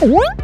What?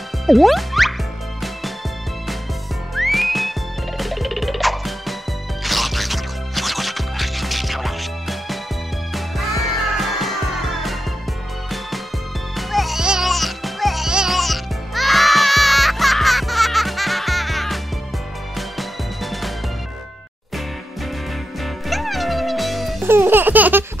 Ha ha ha!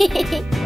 Hehehehe